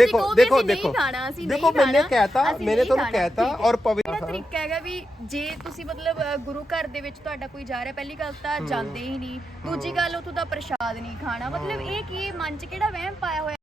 ਦੇਖੋ ਦੇਖੋ ਦੇਖੋ ਦੇਖੋ। ਮੈਨੇ ਕਹਿਤਾ ਮੈਨੇ ਤੁਹਾਨੂੰ ਕਹਿਤਾ। ਔਰ ਪਵਿੱਤਰ ਤਰੀਕਾ ਹੈਗਾ ਵੀ ਜੇ ਤੁਸੀਂ ਮਤਲਬ ਅ, ਗੁਰੂ ਘਰ ਦੇ ਵਿੱਚ ਤੁਹਾਡਾ ਕੋਈ ਜਾ ਰਿਹਾ ਪਹਿਲੀ ਗੱਲ ਤਾਂ ਜਾਂਦੇ ਹੀ ਨਹੀਂ। ਦੂਜੀ ਗੱਲ ਉਥੋਂ ਦਾ ਪ੍ਰਸ਼ਾਦ ਨਹੀਂ ਖਾਣਾ। ਮਤਲਬ ਇਹ ਕੀ ਮਨ 'ਚ ਕਿਹੜਾ ਵਹਿਮ ਪਾਇਆ ਹੋਇਆ?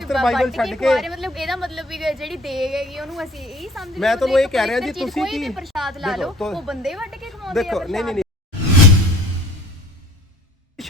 ਬਾਈਬਲ ਛੱਡ ਕੇ ਮਤਲਬ ਇਹਦਾ ਮਤਲਬ ਵੀ ਜਿਹੜੀ ਦੇਗ ਹੈਗੀ ਉਹਨੂੰ ਅਸੀਂ ਇਹ ਸਮਝ ਮੈਂ ਤੁਹਾਨੂੰ ਇਹ ਕਹਿ ਰਿਹਾ ਜੀ, ਤੁਸੀਂ ਕੀ? ਪ੍ਰਸ਼ਾਦ ਲਾ ਲਓ ਉਹ ਬੰਦੇ ਵੱਟ ਕੇ ਖਵਾਉਂਦੇ ਆ ਦੇਖੋ ਨਹੀਂ ਨਹੀਂ ਨਹੀਂ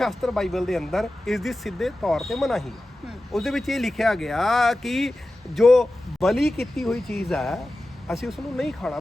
ਸ਼ਾਸਤਰ ਬਾਈਬਲ ਦੇ ਅੰਦਰ ਇਸ ਦੀ ਸਿੱਧੇ ਤੌਰ ਤੇ ਮਨਾਹੀ ਹੈ। ਹੂੰ। ਉਸ ਦੇ ਵਿੱਚ ਇਹ ਲਿਖਿਆ ਗਿਆ ਕਿ ਜੋ ਬਲੀ ਕੀਤੀ ਹੋਈ ਚੀਜ਼ ਹੈ ਅਸੀਂ ਉਸ ਨੂੰ ਨਹੀਂ ਖਾਣਾ।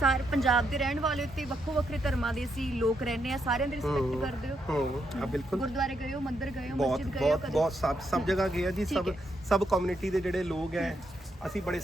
ਸਾਰੇ ਪੰਜਾਬ ਦੇ ਰਹਿਣ ਵਾਲੇ ਉੱਤੇ ਵੱਖੋ ਵੱਖਰੇ ਧਰਮਾਂ ਦੇ ਅਸੀਂ ਲੋਕ ਰਹਿੰਦੇ ਆ ਸਾਰਿਆਂ ਦੀ ਰਿਸਪੈਕਟ ਕਰਦੇ ਹੋ। ਹਾਂ। ਆ ਬਿਲਕੁਲ। ਗੁਰਦੁਆਰੇ ਗਏ ਹੋ ਮੰਦਿਰ ਗਏ ਹੋ ਮਸਜਿਦ ਗਏ ਹੋ ਬਹੁਤ ਸਭ ਸਭ ਜਗ੍ਹਾ ਗਏ ਆ ਜੀ ਸਭ। ਸਭ ਕਮਿਊਨਿਟੀ ਦੇ ਜਿਹੜੇ ਲੋਕ ਹੈ। ਅਸੀਂ ਬੜੇ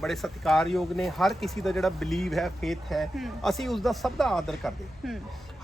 ਬੜੇ ਸਤਿਕਾਰਯੋਗ ਨੇ ਹਰ ਕਿਸੇ ਦਾ ਜਿਹੜਾ ਬਿਲੀਵ ਹੈ ਫੇਥ ਹੈ ਅਸੀਂ ਉਸ ਦਾ ਸਭ ਦਾ ਆਦਰ ਕਰਦੇ।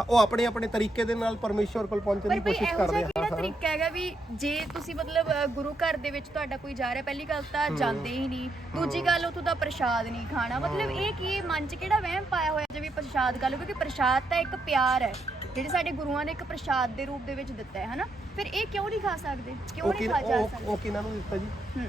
ਉਹ ਆਪਣੇ ਆਪਣੇ ਤਰੀਕੇ ਦੇ ਨਾਲ ਪਰਮੇਸ਼ਵਰ ਕੋਲ ਪਹੁੰਚਣ ਦੀ ਕੋਸ਼ਿਸ਼ ਕਰਦੇ ਹਾਂ ਕਿਹੜਾ ਤਰੀਕਾ ਹੈਗਾ ਵੀ ਜੇ ਤੁਸੀਂ ਮਤਲਬ ਗੁਰੂ ਘਰ ਦੇ ਵਿੱਚ ਤੁਹਾਡਾ ਕੋਈ ਜਾ ਰਿਹਾ ਪਹਿਲੀ ਗੱਲ ਤਾਂ ਜਾਂਦੇ ਹੀ ਨਹੀਂ। ਦੂਜੀ ਗੱਲ ਉਥੋਂ ਦਾ ਪ੍ਰਸ਼ਾਦ ਨਹੀਂ ਖਾਣਾ। ਮਤਲਬ ਇਹ ਕੀ ਮਨ 'ਚ ਕਿਹੜਾ ਵਹਿਮ ਪਾਇਆ ਹੋਇਆ ਜੇ ਵੀ ਪ੍ਰਸ਼ਾਦ ਲਓ? ਕਿਉਂਕਿ ਪ੍ਰਸ਼ਾਦ ਤਾਂ ਇੱਕ ਪਿਆਰ ਹੈ ਜਿਹੜੇ ਸਾਡੇ ਗੁਰੂਆਂ ਨੇ ਇੱਕ ਪ੍ਰਸ਼ਾਦ ਦੇ ਰੂਪ ਦੇ ਵਿੱਚ ਦਿੱਤਾ ਹੈ ਹਨਾ? ਫਿਰ ਇਹ ਕਿਉਂ ਨਹੀਂ ਖਾ ਸਕਦੇ? ਕਿਉਂ ਨਹੀਂ ਖਾ ਜਾ ਸਕਦੇ? ਉਹ ਕਿਹਨਾਂ ਨੂੰ ਦਿੱਤਾ ਜੀ? ਹੂੰ।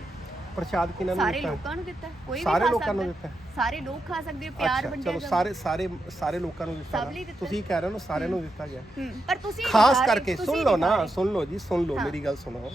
ਪ੍ਰਸ਼ਾਦ ਕਿਹਨਾਂ ਨੂੰ ਸਾਰੇ ਦਿੱਤਾ? ਲੋਕਾਂ ਨੂੰ ਦਿੱਤਾ ਕੋਈ ਵੀ ਸਾਰੇ ਖਾ ਲੋਕਾਂ ਨੂੰ ਸਕਦਾ। ਦਿੱਤਾ। ਹੈ। ਸਾਰੇ ਲੋਕ ਖਾ ਸਕਦੇ ਆ, ਪਿਆਰ ਅੱਛਾ ਵੰਡਿਆ ਚਲੋ ਜਾਂਦਾ। ਸਾਰੇ ਸਾਰੇ ਸਾਰੇ ਲੋਕਾਂ ਨੂੰ ਦਿੱਤਾ ਸਭ। ਤੁਸੀਂ ਕਹਿ ਰਹੇ ਹੋ ਸਾਰਿਆਂ ਨੂੰ ਦਿੱਤਾ ਗਿਆ। ਪਰ ਤੁਸੀਂ ਖਾਸ ਸਾਰੇ- ਕਰਕੇ ਤੁਸੀਂ ਸੁਣ ਲਓ ਨਾ। ਸੁਣ ਲਓ ਜੀ ਸੁਣ ਲਓ। ਮੇਰੀ ਗੱਲ ਸੁਣੋ।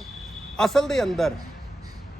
ਅਸਲ ਦੇ ਅੰਦਰ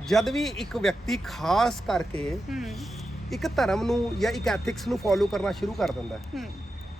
ਜਦ ਵੀ ਇੱਕ ਵਿਅਕਤੀ ਖਾਸ ਕਰਕੇ ਹੂੰ। ਇੱਕ ਧਰਮ ਨੂੰ ਜਾਂ ਇੱਕ ਐਥਿਕਸ ਨੂੰ ਫੋਲੋ ਕਰਨਾ ਸ਼ੁਰੂ ਕਰ ਦਿੰਦਾ ਹੈ ਹੂੰ।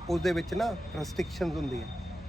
ਉਸ ਦੇ ਵਿੱਚ ਨਾ ਰੈਸਟ੍ਰਿਕਸ਼ਨਸ ਹੁੰਦੀਆਂ।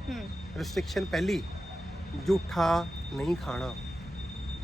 ਹੂੰ। ਰੈਸਟ੍ਰਿਕਸ਼ਨ ਪਹਿਲੀ ਝੂਠਾ ਨਹੀਂ ਖਾਣਾ।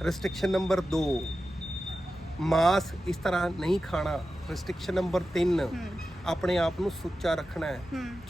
ਰੈਸਟ੍ਰਿਕਸ਼ਨ ਨੰਬਰ 2 ਮਾਸ ਇਸ ਤਰ੍ਹਾਂ ਨਹੀਂ ਖਾਣਾ। ਰੈਸਟ੍ਰਿਕਸ਼ਨ ਨੰਬਰ 3 ਹੂੰ। ਆਪਣੇ ਆਪ ਨੂੰ ਸੁੱਚਾ ਰੱਖਣਾ ਹੈ।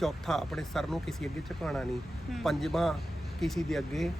ਚੌਥਾ ਆਪਣੇ ਸਰ ਨੂੰ ਕਿਸੇ ਅੱਗੇ ਝੁਕਾਉਣਾ ਨਹੀਂ। ਪੰਜਵਾਂ ਕਿਸੇ ਦੇ ਅੱਗੇ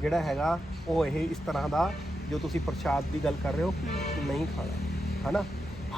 ਜਿਹੜਾ ਹੈਗਾ ਉਹ ਇਹ ਇਸ ਤਰ੍ਹਾਂ ਦਾ ਜੋ ਤੁਸੀਂ ਪ੍ਰਸ਼ਾਦ ਦੀ ਗੱਲ ਕਰ ਰਹੇ ਹੋ ਨਹੀਂ ਖਾਣਾ। ਹਨਾ?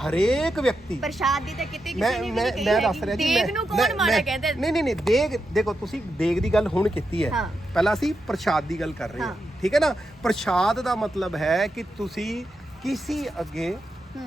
ਹਰੇਕ ਵਿਅਕਤੀ ਪ੍ਰਸ਼ਾਦ ਦੀ ਤਾਂ ਕਿਤੇ ਕਿਸੇ ਨੇ ਮੈਂ ਮੈਂ ਦੱਸ ਰਿਹਾ ਜੀ ਦੇਗ ਨੂੰ ਕੌਣ ਮਾੜਾ ਮੈਂ- ਕਹਿੰਦਾ? ਨਹੀਂ ਨਹੀਂ ਨਹੀਂ ਦੇਗ ਦੇਖੋ ਤੁਸੀਂ ਦੇਗ ਦੀ ਗੱਲ ਹੁਣ ਕੀਤੀ ਹੈ। ਪਹਿਲਾਂ ਅਸੀਂ ਪ੍ਰਸ਼ਾਦ ਦੀ ਗੱਲ ਕਰ ਰਹੇ ਹਾਂ। ਠੀਕ ਹੈ ਨਾ? ਪ੍ਰਸ਼ਾਦ ਦਾ ਮਤਲਬ ਹੈ ਕਿ ਤੁਸੀਂ ਕਿਸੇ ਅੱਗੇ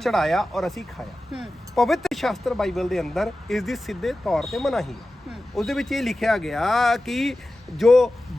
ਚੜਾਇਆ ਔਰ ਅਸੀਂ ਖਾਇਆ ਪਵਿੱਤਰ ਸ਼ਾਸਤਰ ਬਾਈਬਲ ਦੇ ਅੰਦਰ ਇਸ ਦੀ ਸਿੱਧੇ ਤੌਰ ਤੇ ਮਨਾਹੀ ਹੈ ਉਸ ਦੇ ਵਿੱਚ ਇਹ ਲਿਖਿਆ ਗਿਆ ਕਿ ਜੋ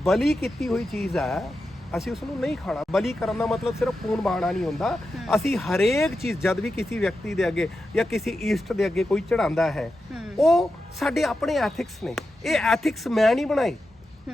ਬਲੀ ਕੀਤੀ ਹੋਈ ਚੀਜ਼ ਹੈ ਅਸੀਂ ਉਸ ਨੂੰ ਨਹੀਂ ਖਾਣਾ ਬਲੀ ਕਰਨ ਦਾ ਮਤਲਬ ਸਿਰਫ ਖੂਨ ਬਹਾਣਾ ਨਹੀਂ ਹੁੰਦਾ ਅਸੀਂ ਹਰੇਕ ਚੀਜ਼ ਜਦ ਵੀ ਕਿਸੇ ਵਿਅਕਤੀ ਦੇ ਅੱਗੇ ਜਾਂ ਕਿਸੇ ਈਸਟ ਦੇ ਅੱਗੇ ਕੋਈ ਚੜਾਉਂਦਾ ਹੂੰ। ਉਹ ਸਾਡੇ ਆਪਣੇ ਐਥਿਕਸ ਨੇ ਇਹ ਐਥਿਕਸ ਮੈਂ ਨਹੀਂ ਬਣਾਏ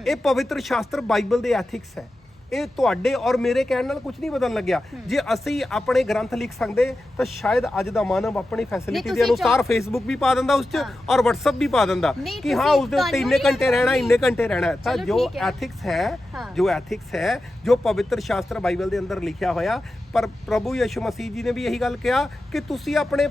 ਇਹ ਪਵਿੱਤਰ ਸ਼ਾਸਤਰ ਬਾਈਬਲ ਦੇ ਐਥਿਕਸ ਹੈ ਇਹ ਤੁਹਾਡੇ ਔਰ ਮੇਰੇ ਕਹਿਣ ਨਾਲ ਕੁਝ ਨਹੀਂ ਬਦਲਣ ਲੱਗਿਆ ਜੇ ਅਸੀਂ ਆਪਣੇ ਗ੍ਰੰਥ ਲਿਖ ਸਕਦੇ ਤਾਂ ਸ਼ਾਇਦ ਅੱਜ ਦਾ ਮਾਨਵ ਆਪਣੀ ਫੈਸਿਲਿਟੀ ਦੇ ਅਨੁਸਾਰ ਫੇਸਬੁੱਕ ਵੀ ਪਾ ਦਿੰਦਾ ਉਸ 'ਚ ਔਰ WhatsApp ਵੀ ਪਾ ਦਿੰਦਾ ਕਿ ਹਾਂ ਉਸ ਦੇ ਉੱਤੇ ਇੰਨੇ ਘੰਟੇ ਰਹਿਣਾ ਇੰਨੇ ਘੰਟੇ ਰਹਿਣਾ। ਤਾਂ ਜੋ। ਐਥਿਕਸ ਹੈ ਹਾਂ। ਜੋ ਐਥਿਕਸ ਹੈ ਜੋ ਪਵਿੱਤਰ ਸ਼ਾਸਤਰ ਬਾਈਬਲ ਦੇ ਅੰਦਰ ਲਿਖਿਆ ਹੋਇਆ ਪਰ ਪ੍ਰਭੂ ਯਿਸੂ ਮਸੀਹ ਜੀ ਨੇ ਵੀ ਇਹੀ ਗੱਲ ਕਿਹਾ ਕਿ ਤੁਸੀਂ ਆਪਣੇ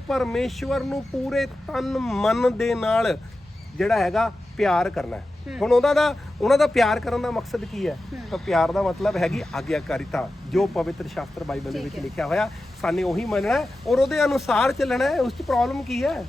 ਪਰਮੇਸ਼ਵਰ ਨੂੰ ਪੂਰੇ ਤਨ ਮਨ ਦੇ ਨਾਲ ਜਿਹੜਾ ਹੈਗਾ ਪਿਆਰ ਕਰਨਾ ਹੈ ਹੁਣ ਉਹਨਾਂ ਦਾ ਉਹਨਾਂ ਦਾ ਪਿਆਰ ਕਰਨ ਦਾ ਮਕਸਦ ਕੀ ਹੈ? ਤਾਂ ਪਿਆਰ ਦਾ ਮਤਲਬ ਹੈਗੀ ਆਗਿਆਕਾਰਿਤਾ ਜੋ ਪਵਿੱਤਰ ਸ਼ਾਸਤਰ ਬਾਈਬਲ ਦੇ ਵਿੱਚ। ਲਿਖਿਆ ਹੋਇਆ ਸਾਨੇ ਉਹੀ ਮੰਨਣਾ ਔਰ ਉਹਦੇ ਅਨੁਸਾਰ ਚੱਲਣਾ ਹੈ ਉਸ 'ਚ ਪ੍ਰੋਬਲਮ ਕੀ ਹੈ?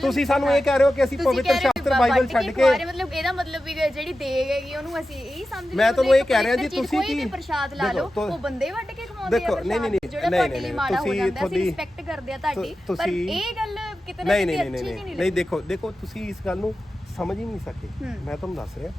ਤੁਸੀਂ ਸਾਨੂੰ ਇਹ ਕਹਿ ਰਹੇ ਹੋ ਕਿ ਅਸੀਂ ਪਵਿੱਤਰ ਸ਼ਾਸਤਰ ਬਾਈਬਲ ਛੱਡ ਕੇ ਮਤਲਬ ਇਹਦਾ ਮਤਲਬ ਵੀ ਜਿਹੜੀ ਦੇਗ ਹੈਗੀ ਉਹਨੂੰ ਅਸੀਂ ਇਹ ਸਮਝ ਮੈਂ ਤੁਹਾਨੂੰ ਇਹ ਕਹਿ ਰਿਹਾ ਜੀ, ਤੁਸੀਂ ਕੀ- ਪ੍ਰਸ਼ਾਦ ਲਾ ਲਓ ਉਹ ਬੰਦੇ ਵੱਟ ਕੇ ਖਵਾਉਂਦੇ ਆ ਦੇਖੋ, ਨਹੀਂ, ਨਹੀਂ, ਨਹੀਂ, ਜਿਹੜਾ ਨਹੀਂ, ਨਹੀਂ, ਤੁਸੀਂ ਤੁਹਾਡੀ- ਰਿਸਪੈਕਟ ਕਰਦੇ ਆ ਤੁਹਾਡੀ ਪਰ ਇਹ ਗੱਲ ਕਿਤੇ ਨਾ ਨਹੀਂ ਕਿਤੇ ਅੱਛੀ ਨਹੀਂ ਨਹੀਂ ਦੇਖੋ ਦੇਖੋ ਤੁਸੀਂ ਇਸ ਗੱਲ ਨੂੰ ਸਮਝ ਹੀ ਨਹੀਂ ਸਕੇ। ਮੈਂ ਤੁਹਾਨੂੰ ਦੱਸ ਰਿਹਾ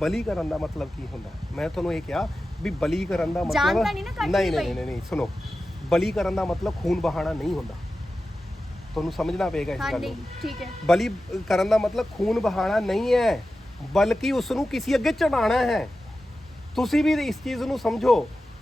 ਬਲੀ ਕਰਨ ਦਾ ਮਤਲਬ ਕੀ ਹੁੰਦਾ? ਮੈਂ ਤੁਹਾਨੂੰ ਇਹ ਕਿਹਾ ਵੀ ਬਲੀ ਕਰਨ ਦਾ ਮਤਲਬ ਨਹੀਂ ਨਾ ਨਹੀਂ ਨਹੀਂ ਨਹੀਂ ਨਹੀਂ ਸੁਣੋ। ਬਲੀ ਕਰਨ ਦਾ ਮਤਲਬ ਖੂਨ ਬਹਾਣਾ ਨਹੀਂ ਹੁੰਦਾ। ਤੁਹਾਨੂੰ ਸਮਝਣਾ ਪਏਗਾ ਇਸ ਗੱਲ ਨੂੰ। ਠੀਕ ਹੈ। ਬਲੀ ਕਰਨ ਦਾ ਮਤਲਬ ਖੂਨ ਬਹਾਣਾ ਨਹੀਂ ਹੈ ਬਲਕਿ ਉਸ ਨੂੰ ਕਿਸੇ ਅੱਗੇ ਚੜਾਉਣਾ ਹੈ। ਤੁਸੀਂ ਵੀ ਇਸ ਚੀਜ਼ ਨੂੰ ਸਮਝੋ।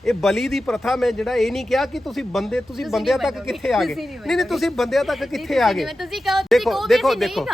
ਇਹ ਬਲੀ ਦੀ ਪ੍ਰਥਾ ਮੈਂ ਜਿਹੜਾ ਇਹ ਨਹੀਂ ਕਿਹਾ ਕਿ ਤੁਸੀਂ ਬੰਦੇ ਤੁਸੀਂ ਬੰਦਿਆਂ ਤੱਕ ਕਿੱਥੇ ਆ ਗਏ। ਨਹੀਂ ਨਹੀਂ ਤੁਸੀਂ ਬੰਦਿਆਂ ਤੱਕ ਕਿੱਥੇ ਆ ਗਏ। ਦੇਖੋ ਦੇਖੋ ਦੇਖੋ।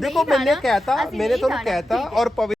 ਦੇਖੋ ਮੈਨੇ ਕਹਿਤਾ ਮੈਨੇ ਤੁਹਾਨੂੰ ਕਹਿਤਾ। ਔਰ ਪਵਿੱਤਰ